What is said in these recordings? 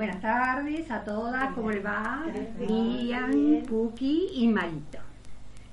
Buenas tardes a todas, ¿cómo les va? Miriam, Puki y Marito.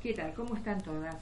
¿Qué tal? ¿Cómo están todas?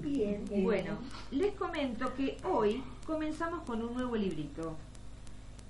Bien. Bueno, les comento que hoy comenzamos con un nuevo librito.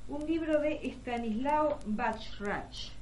Un libro de Stanislao Bachrach.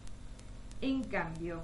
En cambio,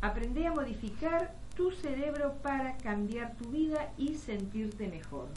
aprende a modificar tu cerebro para cambiar tu vida y sentirte mejor.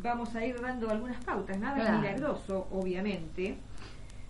Vamos a ir dando algunas pautas, nada Claro. milagroso, obviamente,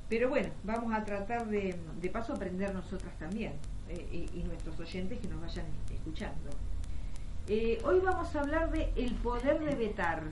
pero bueno, vamos a tratar de, de paso aprender nosotras también eh, y, y nuestros oyentes que nos vayan escuchando. Eh, hoy vamos a hablar de el poder de vetar,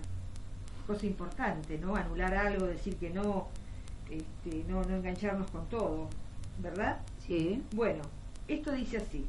cosa importante, ¿no? Anular algo, decir que no, este, no, no engancharnos con todo, ¿verdad? Sí. Bueno, esto dice así.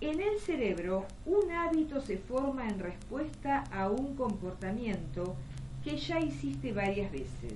En el cerebro, un hábito se forma en respuesta a un comportamiento que ya hiciste varias veces.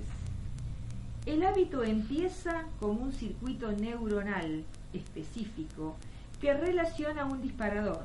El hábito empieza como un circuito neuronal específico que relaciona un disparador,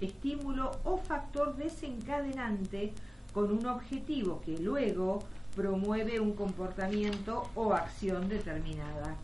estímulo o factor desencadenante con un objetivo que luego promueve un comportamiento o acción determinada.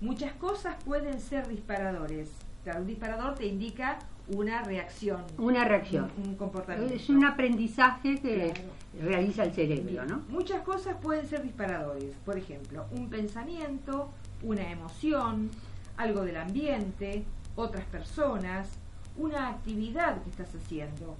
Muchas cosas pueden ser disparadores. Claro, un disparador te indica una reacción, Una reacción. un, un comportamiento. Es un aprendizaje que Claro. realiza el cerebro, Bien. ¿no? Muchas cosas pueden ser disparadores. Por ejemplo, un pensamiento, una emoción, algo del ambiente, otras personas, una actividad que estás haciendo.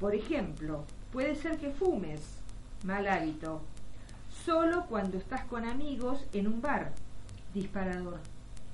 Por ejemplo, puede ser que fumes, mal hábito, solo cuando estás con amigos en un bar, disparador.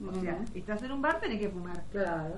O sea, estás en un bar, tenés que fumar Claro.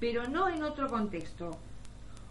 Pero no en otro contexto.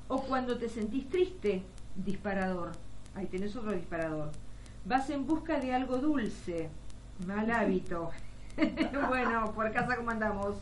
O cuando te sentís triste, disparador. Ahí tenés otro disparador. Vas en busca de algo dulce, mal hábito. bueno, por casa como andamos.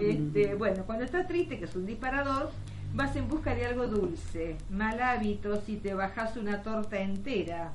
Este, bueno, cuando estás triste, que es un disparador, vas en busca de algo dulce, mal hábito si te bajas una torta entera.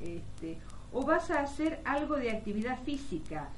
Este, o vas a hacer algo de actividad física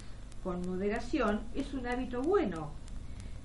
con moderación, es un hábito bueno.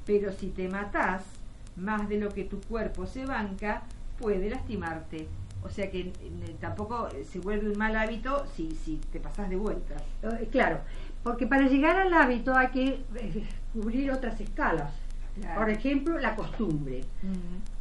Pero si te matás más de lo que tu cuerpo se banca, puede lastimarte. O sea que eh, tampoco se vuelve un mal hábito si, si te pasás de vueltas. Eh, Claro, porque para llegar al hábito hay que eh, cubrir otras escalas. Claro. Por ejemplo, la costumbre.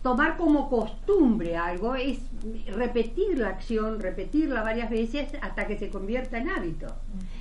Tomar como costumbre algo es repetir la acción, repetirla varias veces hasta que se convierta en hábito.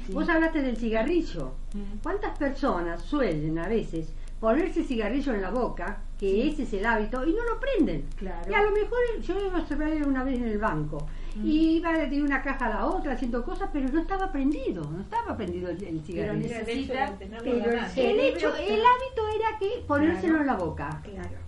Sí. Vos hablaste del cigarrillo. Mm. ¿Cuántas personas suelen a veces ponerse cigarrillo en la boca, que Sí. ese es el hábito, y no lo prenden? Claro. Y a lo mejor yo iba a observar una vez en el banco, Mm. y iba de una caja a la otra haciendo cosas, pero no estaba prendido, no estaba prendido el, el Pero cigarrillo. necesita, pero en la el hecho, el hábito era que ponérselo Claro. en la boca. Claro.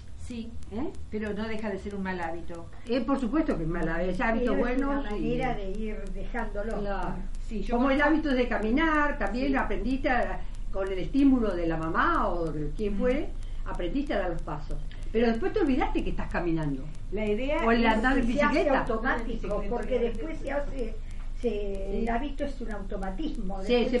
Sí, ¿eh? pero no deja de ser un mal hábito. Eh, por supuesto que es mala, es hábito Pero bueno. Es una manera de ir dejándolo. Claro. Sí, yo Como el hábito de caminar, también Sí. aprendiste a- con el estímulo de la mamá o de quien fuere, aprendiste a dar los pasos. Pero después te olvidaste que estás caminando. La idea O el es- andar en se hace bicicleta. automático, Bicicleta, porque después se hace, se- el hábito es un automatismo. Sí, se hace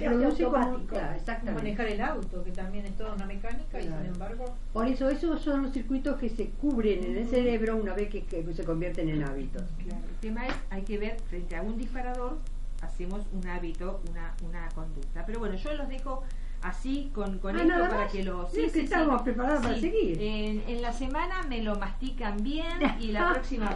produce automático. claro, Como exactamente. manejar el auto, que también es toda una mecánica y Claro. sin embargo Por eso esos son los circuitos que se cubren en el cerebro una vez que, que se convierten en hábitos. Claro, el tema es, hay que ver, frente a un disparador, hacemos un hábito, una, una conducta. Pero bueno, yo los dejo así con, con Ah, esto para más. que lo... Sí, que estamos preparados para seguir. En, en la semana me lo mastican bien y la próxima...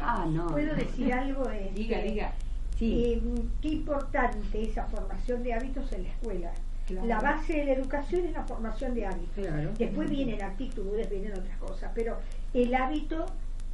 Ah, no. ¿Puedo decir algo? Este, Diga, diga. Sí. eh, qué importante esa formación de hábitos en la escuela. Claro. La base de la educación es la formación de hábitos. Claro. Después vienen actitudes, vienen otras cosas, pero el hábito,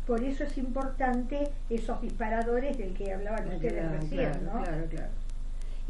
por eso es importante esos disparadores del que hablaban ustedes Claro, recién, claro, ¿no? claro, claro.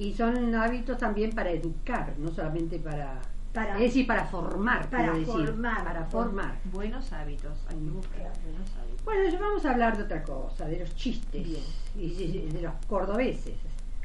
Y son hábitos también para educar, no solamente para para, Es decir, para formar, Para decir, formar. Para formar. Buenos hábitos, hay que buscar buenos hábitos. Bueno, vamos a hablar de otra cosa, de los chistes Bien. y de, los cordobeses.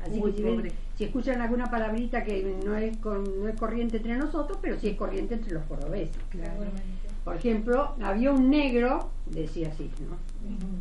Así Uy, que si, ven- pobre. si escuchan alguna palabrita que no es, con- no es corriente entre nosotros, pero sí es corriente entre los cordobeses. Seguramente. Por ejemplo, había un negro, decía así, ¿no?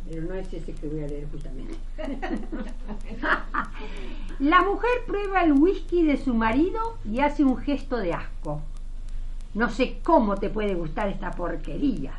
Pero no es ese que voy a leer justamente. La mujer prueba el whisky de su marido y hace un gesto de asco. No sé cómo te puede gustar esta porquería.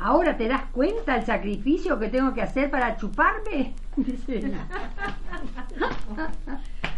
¿Ahora te das cuenta el sacrificio que tengo que hacer para chuparme?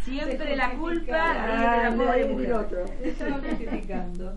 Siempre la culpa Ah, la le pobre voy a decir mujer. otro. Estamos justificando.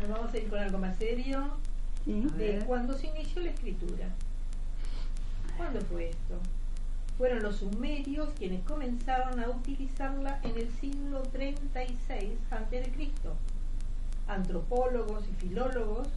Nos vamos a ir con algo más serio. De cuando se inició la escritura. ¿Cuándo fue esto? Fueron los sumerios quienes comenzaron a utilizarla en el siglo 36 a.C. Antropólogos y filólogos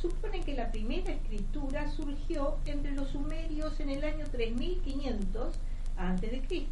suponen que la primera escritura surgió entre los sumerios en el año 3500 a.C.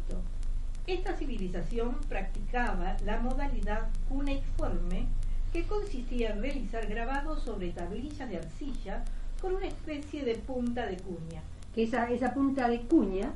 Esta civilización practicaba la modalidad cuneiforme, que consistía en realizar grabados sobre tablillas de arcilla con una especie de punta de cuña. Que esa, esa punta de cuña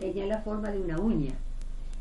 tenía la forma de una uña.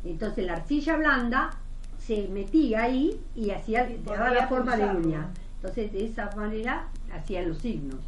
Entonces la arcilla blanda se metía ahí y hacía Y daba la forma de uña. Entonces de esa manera hacían los signos.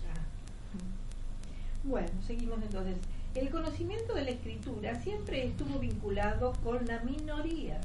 Bueno, seguimos entonces. El conocimiento de la escritura siempre estuvo vinculado con la minoría,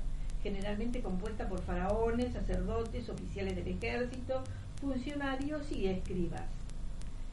generalmente compuesta por faraones, sacerdotes, oficiales del ejército, funcionarios y escribas.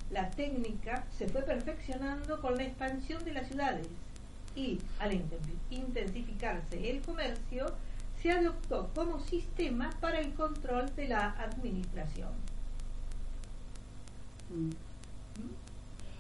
La técnica se fue perfeccionando con la expansión de las ciudades y, al inten- intensificarse el comercio, se adoptó como sistema para el control de la administración. Mm.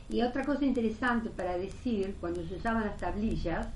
Y otra cosa interesante para decir, cuando se usaban las tablillas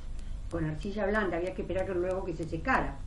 con arcilla blanda, había que esperar que luego que se secara.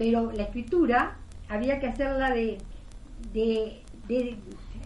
Pero la escritura había que hacerla de, de, de,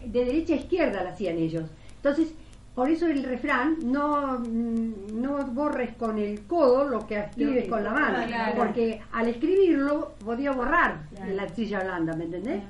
de derecha a izquierda, la hacían ellos. Entonces, por eso el refrán, no, mm, no borres con el codo lo que escribes con la mano, Claro. porque al escribirlo podía borrar Claro. la arcilla blanda, ¿me entendés?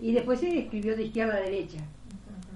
Y después se escribió de izquierda a derecha.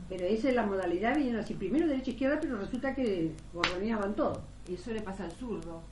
Pero esa es la modalidad, vinieron así, primero derecha izquierda, pero resulta que borroneaban todo Y eso le pasa al zurdo.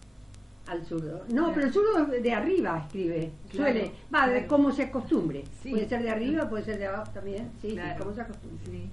Al zurdo. No, pero el zurdo de arriba escribe, Claro, suele, va, de claro. como se acostumbre. Sí. Puede ser de arriba, puede ser de abajo también, sí, sí, Claro. como se acostumbre. Sí.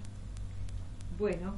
Bueno,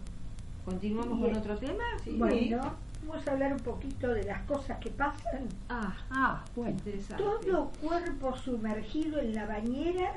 continuamos con otro tema. Sí. Bueno, vamos a hablar un poquito de las cosas que pasan. Ah, Ah, bueno. interesante. Todo cuerpo sumergido en la bañera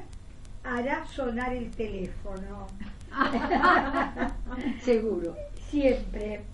hará sonar el teléfono. Seguro. Siempre.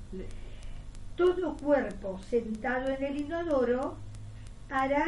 Todo cuerpo sentado en el inodoro hará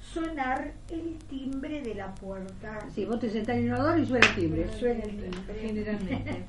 sonar el timbre de la puerta. Si vos te sentás en el inodoro y suena el timbre. Suena el timbre. Generalmente.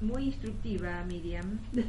Muy instructiva, Miriam. Muy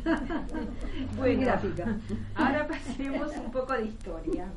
Bueno, gráfica. ahora pasemos un poco de historia.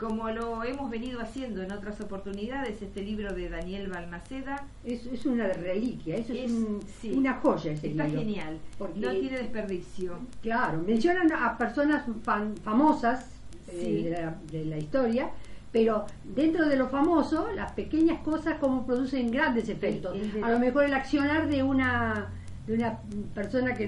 Como lo hemos venido haciendo en otras oportunidades, este libro de Daniel Balmaceda Es, es una reliquia, eso es, Es- un- sí. una joya ese está libro. genial. Porque- No tiene desperdicio. Claro, mencionan a personas fan- famosas eh, de, la, de la historia, pero dentro de lo famoso, las pequeñas cosas como producen grandes efectos. el A lo mejor el accionar de una de una persona que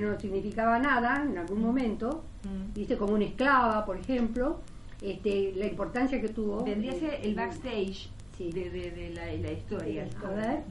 no significaba nada en algún momento, Mm. viste como una esclava, por ejemplo, este, la importancia que tuvo. Vendría a ser el backstage Sí. de, de- de la, la historia. A ver.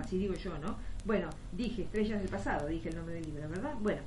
Así digo yo, ¿no? Bueno, dije Estrellas del Pasado, dije el nombre del libro, ¿verdad? Bueno,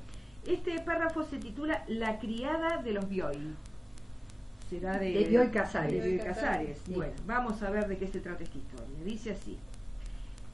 este párrafo se titula La criada de los Bioy. Será de, De Bioy Casares. de Bioy Casares. Sí. Bueno, vamos a ver de qué se trata esta historia. Dice así.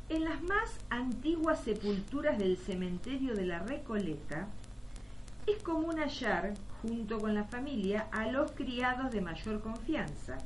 En las más antiguas sepulturas del cementerio de la Recoleta, es común hallar, junto con la familia, a los criados de mayor confianza,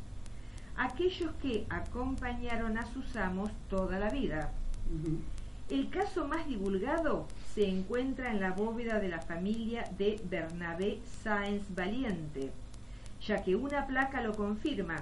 aquellos que acompañaron a sus amos toda la vida. El caso más divulgado se encuentra en la bóveda de la familia de Bernabé Sáenz Valiente, ya que una placa lo confirma.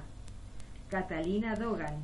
Catalina Dogan,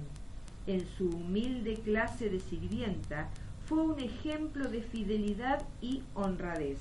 en su humilde clase de sirvienta, fue un ejemplo de fidelidad y honradez.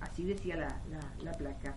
Así decía la, la- la placa.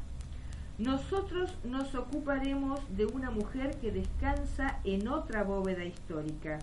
Nosotros nos ocuparemos de una mujer que descansa en otra bóveda histórica.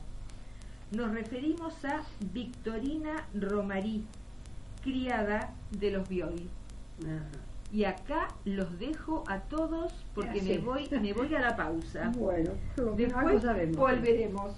Nos referimos a Victorina Romarí, criada de los Bioy. Y acá los dejo a todos porque me Gracias. voy, me voy a la pausa. Bueno, lo Después volveremos.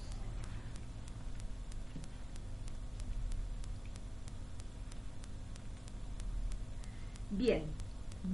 Bien,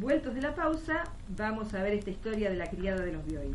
vueltos de la pausa, vamos a ver esta historia de la criada de los Bioy.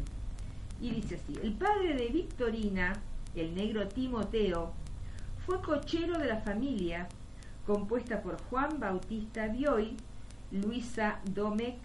Y dice así, el padre de Victorina, el negro Timoteo, fue cochero de la familia, compuesta por Juan Bautista Bioy, Luisa Domecq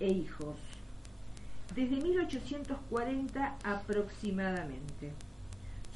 e hijos desde 1840 aproximadamente.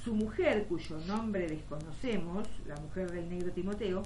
Su mujer, cuyo nombre desconocemos, la mujer del negro Timoteo,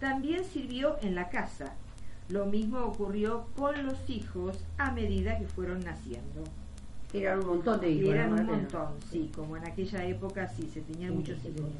también sirvió en la casa. Lo mismo ocurrió con los hijos a medida que fueron naciendo. Eran un montón de hijos. eran un montón, sí, como en aquella época sí se tenían Sí, muchos hijos. tenían.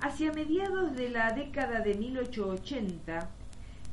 Hacia mediados de la década de 1880,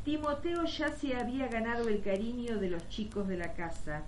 Timoteo ya se había ganado el cariño de los chicos de la casa,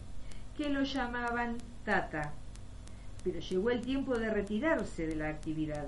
que lo llamaban Tata. Pero llegó el tiempo de retirarse de la actividad.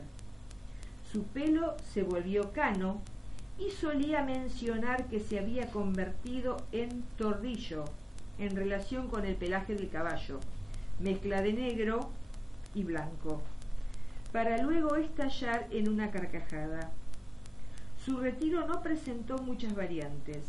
Su pelo se volvió cano y solía mencionar que se había convertido en tordillo en relación con el pelaje del caballo, mezcla de negro y blanco, para luego estallar en una carcajada. Su retiro no presentó muchas variantes.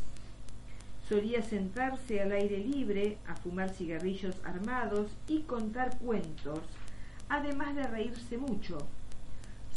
Solía sentarse al aire libre a fumar cigarrillos armados y contar cuentos, además de reírse mucho.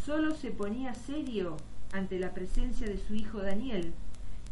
Solo se ponía serio ante la presencia de su hijo Daniel,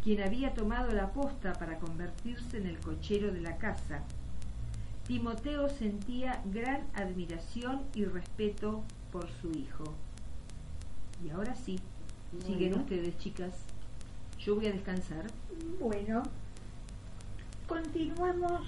quien había tomado la posta para convertirse en el cochero de la casa. Timoteo sentía gran admiración y respeto por su hijo. Y ahora sí, siguen ustedes, chicas. Yo voy a descansar. Bueno, continuamos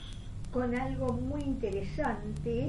con algo muy interesante,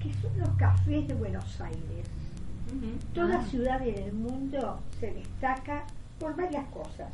que son los cafés de Buenos Aires. Toda Ah. ciudad en el mundo se destaca por varias cosas,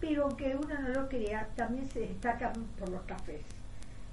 pero aunque uno no lo crea, también se destacan por los cafés.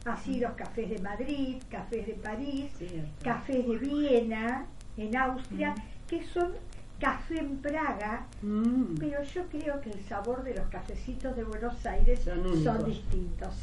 Así los cafés de Madrid, cafés de París, Cierto. cafés de Viena, en Austria, que son café en Praga, Mm. pero yo creo que el sabor de los cafecitos de Buenos Aires Son distintos.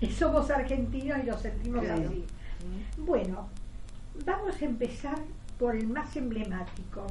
Somos argentinos y los sentimos Claro. así. Bueno, vamos a empezar por el más emblemático,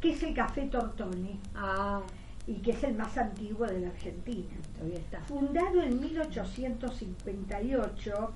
que es el café Tortoni, Ah, y que es el más antiguo de la Argentina. todavía está. Fundado en 1858,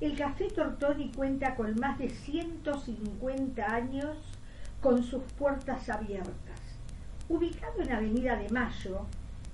el Café Tortoni cuenta con más de 150 años con sus puertas abiertas. Ubicado en Avenida de Mayo,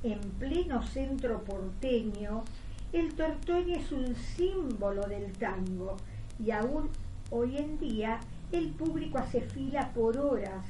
en pleno centro porteño, el Tortoni es un símbolo del tango y aún hoy en día el público hace fila por horas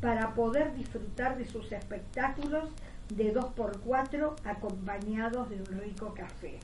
para poder disfrutar de sus espectáculos de 2x4 acompañados de un rico café.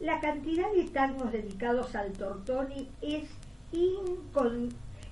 La cantidad de tangos dedicados al Tortoni es,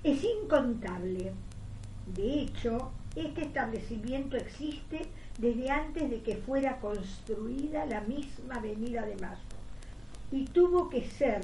es incontable. De hecho, este establecimiento existe desde antes de que fuera construida la misma Avenida de Mayo y tuvo que ser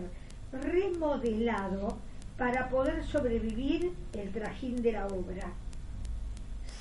remodelado para poder sobrevivir el trajín de la obra.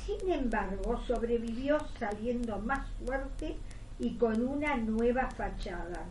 Sin embargo, sobrevivió saliendo más fuerte y con una nueva fachada.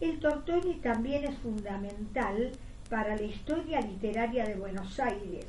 El Tortoni también es fundamental para la historia literaria de Buenos Aires.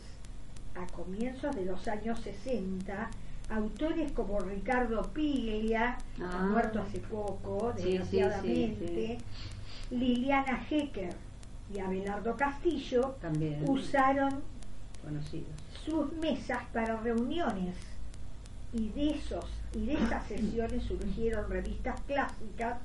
A comienzos de los años 60, autores como Ricardo Piglia, Ah. muerto hace poco, Sí, sí, sí, desgraciadamente, Liliana Hecker y Abelardo Castillo También. usaron Conocidos. sus mesas para reuniones y de esos y de esas sesiones surgieron revistas clásicas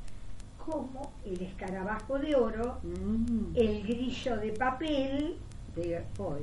como El escarabajo de oro, Mm. El grillo de papel, De hoy.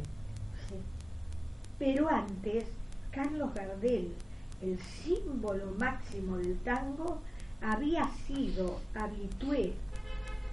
pero antes Carlos Gardel, el símbolo máximo del tango, había sido habitué,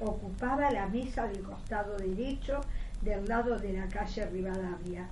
ocupaba la mesa del costado derecho del lado de la calle Rivadavia.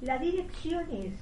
La dirección es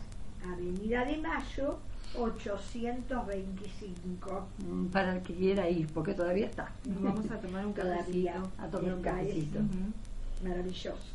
Avenida de Mayo 1825. Mm, Para el que quiera ir, porque todavía está. Nos vamos a tomar un Todavía cafecito. A tomar un está, es cafecito. Ujú. Maravilloso.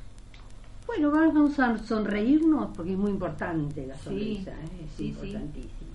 Bueno, vamos a sonreírnos porque es muy importante la Sí, sonrisa, ¿eh? es sí, sí. importantísimo.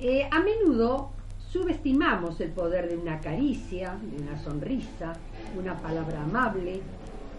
Eh, a menudo subestimamos el poder de una caricia, de una sonrisa, una palabra amable,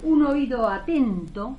un oído atento,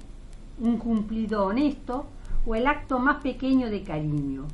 un cumplido honesto o el acto más pequeño de cariño,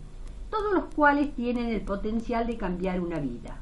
todos los cuales tienen el potencial de cambiar una vida.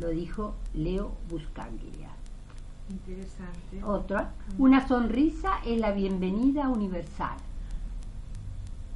Lo dijo Leo Buscaglia. Interesante. Otra, una sonrisa es la bienvenida universal.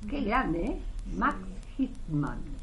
Qué grande, ¿eh? Max Hitman.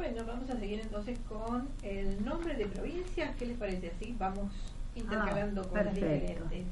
Bueno, vamos a seguir entonces con el nombre de provincias. ¿Qué les parece así? Vamos intercalando Ah, con las diferentes.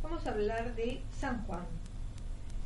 Vamos a hablar de San Juan.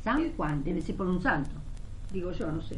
San Juan, debe ser por un santo. Digo yo, no sé.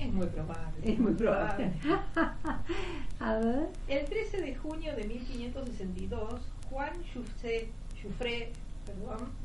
Es muy probable. Es muy probable. A ver. El 13 de junio de 1562, Juan Jufré,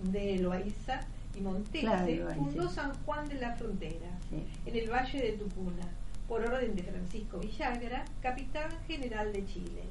de Loaiza y Montese Claro, fundó San Juan de la Frontera, Sí. en el Valle de Tucuna, por orden de Francisco Villagra, capitán general de Chile.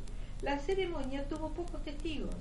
La ceremonia tuvo pocos testigos,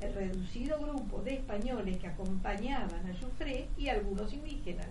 el reducido grupo de españoles que acompañaban a Jufré y algunos indígenas.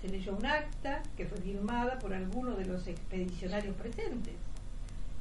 Se leyó un acta que fue firmada por algunos de los expedicionarios presentes.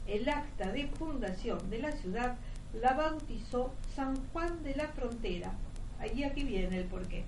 El acta de fundación de la ciudad la bautizó San Juan de la Frontera. Allí aquí viene el porqué.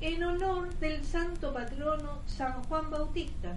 En honor del santo patrono San Juan Bautista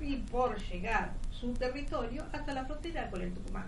y por llegar su territorio hasta la frontera con el Tucumán.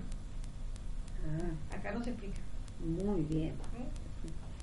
Ah, Acá no se explica. muy bien. ¿eh?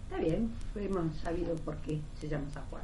Está bien, hemos sabido por qué se llama San Juan.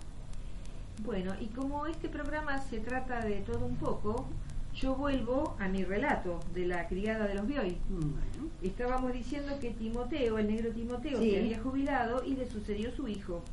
Bueno, y como este programa se trata de todo un poco, yo vuelvo a mi relato de la criada de los Bioy. Bueno, Estábamos diciendo que Timoteo, el negro Timoteo, Sí. se había jubilado y le sucedió su hijo.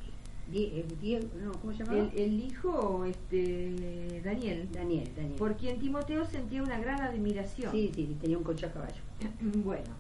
Eh, Diego, no, ¿cómo se llama? El, el hijo, este, Daniel, Daniel, Daniel. por quien Timoteo sentía una gran admiración. Sí, sí, tenía un coche a caballo. Bueno,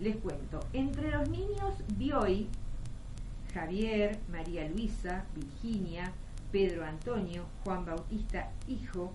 les cuento. Entre los niños Bioy, Javier, María Luisa, Virginia, Pedro Antonio, Juan Bautista, hijo,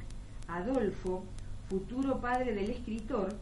Adolfo, futuro padre del escritor,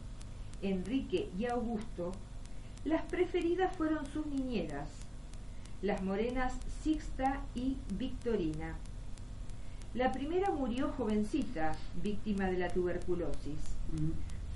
Enrique y Augusto, las preferidas fueron sus niñeras, las morenas Sixta y Victorina. La primera murió jovencita, víctima de la tuberculosis.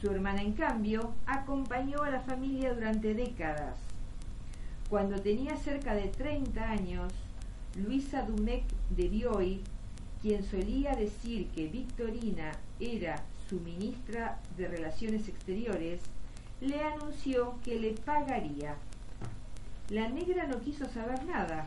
Su hermana, en cambio, acompañó a la familia durante décadas. Cuando tenía cerca de 30 años, Luisa Dumec de Bioy, quien solía decir que Victorina era su ministra de Relaciones Exteriores, le anunció que le pagaría. La negra no quiso saber nada.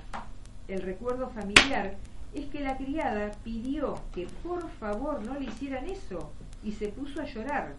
El recuerdo familiar es que la criada pidió que por favor no le hicieran eso y se puso a llorar.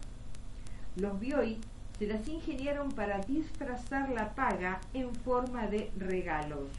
Los Bioy se las ingeniaron para disfrazar la paga en forma de regalos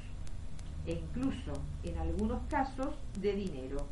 e incluso, en algunos casos, de dinero.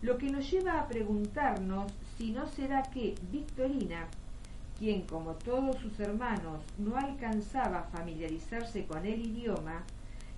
Lo que nos lleva a preguntarnos si no será que Victorina, quien como todos sus hermanos no alcanzaba a familiarizarse con el idioma,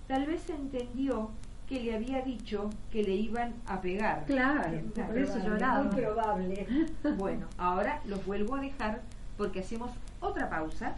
tal vez entendió que le había dicho que le iban a pegar. Claro, por eso lloraba. Muy probable. Bueno, ahora los vuelvo a dejar porque hacemos otra pausa.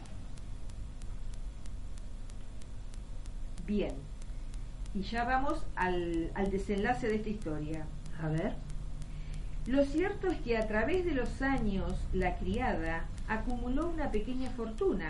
Bien, y ya vamos al, al desenlace de esta historia. A ver. Lo cierto es que a través de los años la criada acumuló una pequeña fortuna,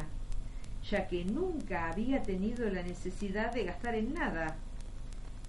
ya que nunca había tenido la necesidad de gastar en nada.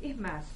Es más,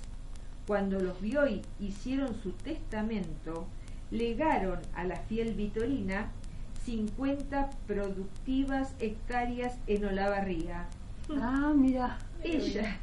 cuando los Bioy hicieron su testamento, legaron a la fiel Vitorina 50 productivas hectáreas en Olavarría. Ah, mira. Ella,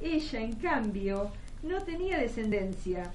ella en cambio, no tenía descendencia.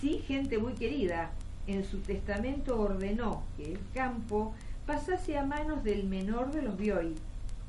Sí, gente muy querida. En su testamento ordenó que el campo pasase a manos del menor de los Bioy,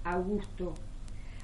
Augusto,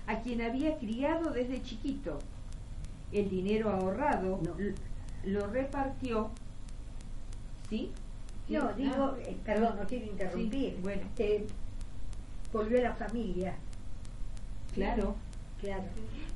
a quien había criado desde chiquito. El dinero ahorrado No. lo repartió. ¿Sí? No, Ah, digo, eh, perdón, no quiero interrumpir. Sí, bueno. Eh, volvió a la familia. Claro. Claro.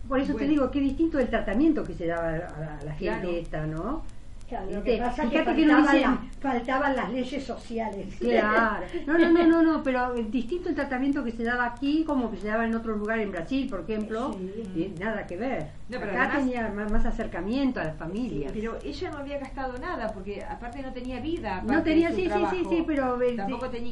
Por eso te digo, qué distinto el tratamiento que se daba a la, a la gente Claro. esta, ¿no? Claro, lo que pasa es que fíjate que no faltaban, dicen- la- faltaban las leyes sociales. Claro. No, no, no, no, no, pero es distinto el tratamiento que se daba aquí como que se daba en otro lugar en Brasil, por ejemplo. Sí. y nada que ver. No, pero Acá además- tenía más, más acercamiento a las familias. Pero ella no había gastado nada, porque aparte no tenía vida. No tenía, sí, sí, sí, sí, pero eh, Tampoco tenía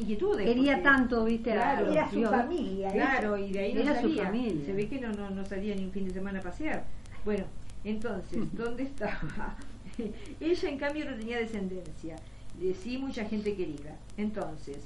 inquietudes. quería porque- tanto, viste, Claro, Era su familia. Claro, y de ahí no Era su salía. familia. Se ve que no, no, no salía ni un fin de semana a pasear. Bueno, entonces, ¿dónde estaba? Ella, en cambio, no tenía descendencia. De sí, mucha gente querida. Entonces,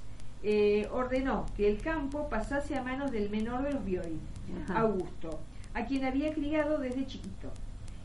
eh, ordenó que el campo pasase a manos del menor de los Biori, Ajá. Augusto, a quien había criado desde chiquito.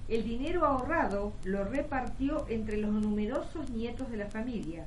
El dinero ahorrado lo repartió entre los numerosos nietos de la familia.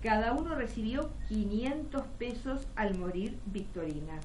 Cada uno recibió 500 pesos al morir Victorina.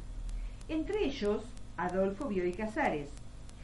Entre ellos, Adolfo Bioy Casares.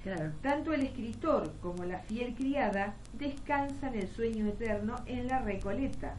Claro. Tanto el escritor como la fiel criada descansan el sueño eterno en la Recoleta.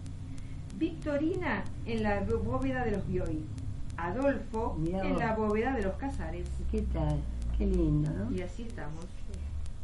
Victorina en la bóveda de los Bioy. Adolfo en la bóveda de los Casares. ¿Qué tal? Qué lindo, ¿no? Y así estamos.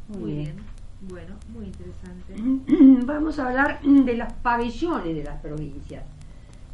Muy Muy bien. bien. Bueno, muy interesante. Vamos a hablar de los pabellones de las provincias,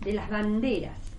de las banderas.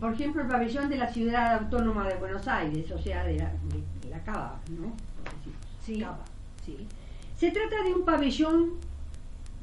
Por ejemplo, el pabellón de la ciudad autónoma de Buenos Aires, o sea, de la, de la Cava, ¿no? Sí. Cava. Sí. Se trata de un pabellón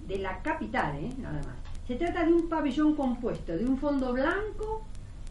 de la capital, ¿eh? nada más. Se trata de un pabellón compuesto de un fondo blanco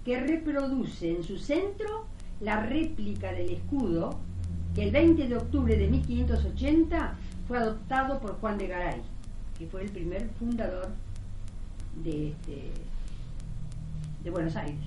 que reproduce en su centro la réplica del escudo que el 20 de octubre de 1580 fue adoptado por Juan de Garay, que fue el primer fundador de, este, de Buenos Aires.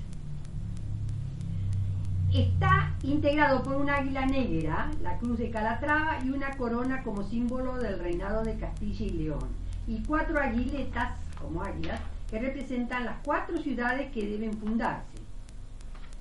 Está integrado por un águila negra, la cruz de Calatrava y una corona como símbolo del reinado de Castilla y León. Y cuatro aguiletas, como águilas, que representan las cuatro ciudades que deben fundarse.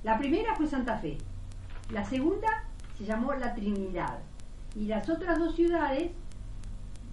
La primera fue Santa Fe, la segunda se llamó La Trinidad y las otras dos ciudades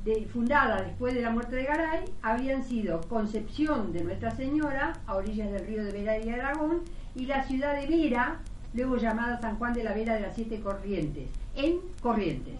de- fundadas después de la muerte de Garay habían sido Concepción de Nuestra Señora, a orillas del río de Vera y Aragón, y la ciudad de Vera, luego llamada San Juan de la Vera de las Siete Corrientes, en Corrientes.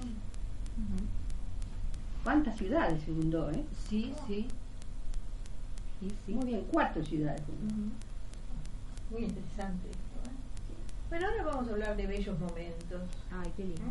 ¿Cuántas ciudades se fundó, eh? Sí, sí. Sí, sí. Muy bien, cuatro ciudades fundó. Muy interesante esto. ¿eh? Bueno, ahora vamos a hablar de bellos momentos. Ay, qué lindo.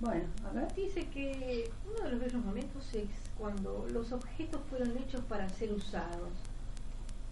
Bueno, a ver. Dice que uno de los bellos momentos es cuando los objetos fueron hechos para ser usados.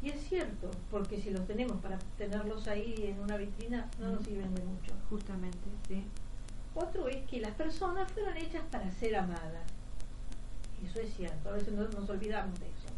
Y es cierto, porque si los tenemos para tenerlos ahí en una vitrina, no nos sirven de mucho. Justamente, sí. Otro es que las personas fueron hechas para ser amadas. Eso es cierto, a veces nos, nos olvidamos de eso.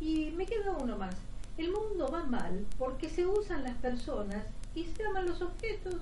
Y me queda uno más. El mundo va mal porque se usan las personas y se aman los objetos.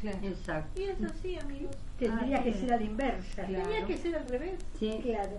Claro. Exacto. Y es así, amigos. Tendría Ah, que ser a la inversa. Claro. Tenía que ser al revés. Sí. Claro.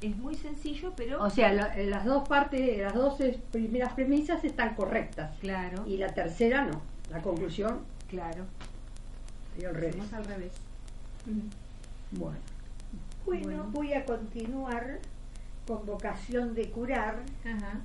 Es muy sencillo, pero. O sea, la- las dos partes, las dos eh, primeras premisas están correctas. claro, Y la tercera no. La conclusión claro. y al revés. Hacemos al revés. Bueno. Bueno, Bueno. voy a continuar con vocación de curar, Ajá.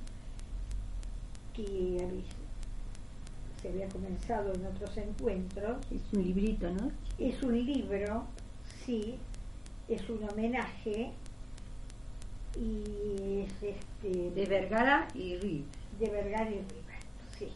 que se había comenzado en otros encuentros. Es un librito, ¿no? Es un libro, sí, es un homenaje y es este De Vergara y Riv. de Vergara y River, sí.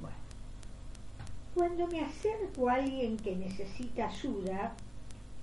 Bueno. Cuando me acerco a alguien que necesita ayuda,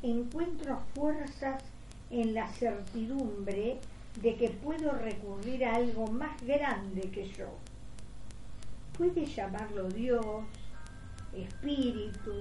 encuentro fuerzas en la certidumbre de que puedo recurrir a algo más grande que yo. Puede llamarlo Dios, espíritu,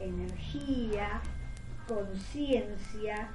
energía, conciencia,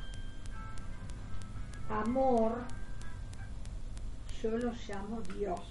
amor. Yo lo llamo Dios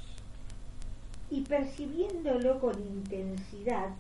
y percibiéndolo con intensidad,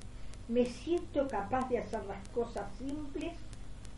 me siento capaz de hacer las cosas simples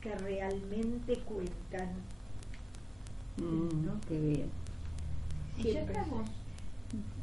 que realmente cuentan. Mm, ¿no? Qué bien. Y ya Siempre. estamos.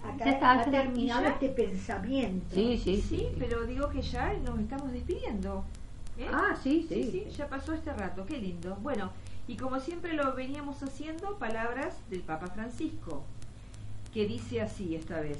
Acá Ya está, ha terminado este pensamiento. Sí, sí, Sí, sí. pero digo que ya nos estamos despidiendo. ¿eh? Ah, sí, Sí, sí. sí, ya pasó este rato, qué lindo. Bueno, y como siempre lo veníamos haciendo, palabras del Papa Francisco, que dice así esta vez,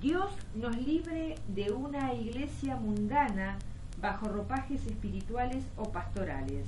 Dios nos libre de una iglesia mundana bajo ropajes espirituales o pastorales.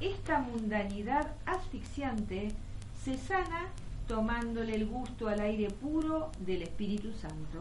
Esta mundanidad asfixiante se sana tomándole el gusto al aire puro del Espíritu Santo.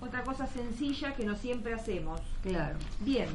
Otra cosa sencilla que no siempre hacemos. Claro. Bien,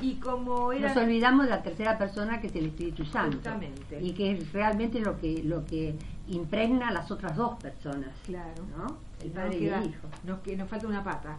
y como era... Nos olvidamos de la tercera persona que es el Espíritu Santo. Justamente. Y que es realmente lo que, lo que impregna a las otras dos personas. Claro. ¿No? El Nos padre y queda- el hijo. Nos, que nos falta una pata.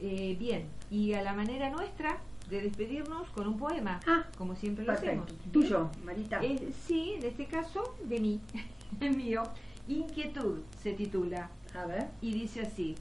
Eh, bien, y a la manera nuestra de despedirnos con un poema, Ah, como siempre Perfecto. lo hacemos. Tuyo, Marita. Eh, sí, en este caso, de mí, el mío. Inquietud se titula A ver. y dice así.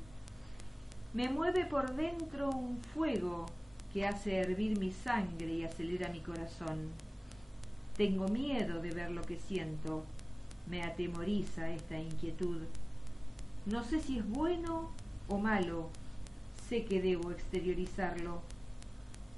Me mueve por dentro un fuego que hace hervir mi sangre y acelera mi corazón. Tengo miedo de ver lo que siento. Me atemoriza esta inquietud. No sé si es bueno o malo. Sé que debo exteriorizarlo.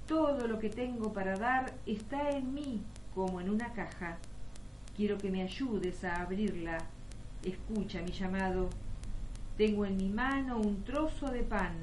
Todo lo que tengo para dar está en mí como en una caja. Quiero que me ayudes a abrirla. Escucha mi llamado. Tengo en mi mano un trozo de pan.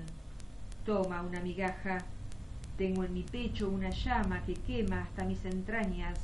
Toma una migaja. Tengo en mi pecho una llama que quema hasta mis entrañas.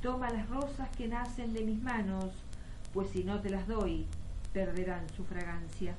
Toma las rosas que nacen de mis manos, pues si no te las doy, perderán su fragancia.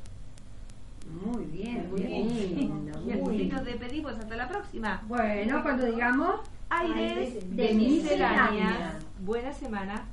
Muy bien, Muy lindo. Y así nos despedimos hasta la próxima. Bueno, cuando digamos Aires de miscelánea. Buena semana.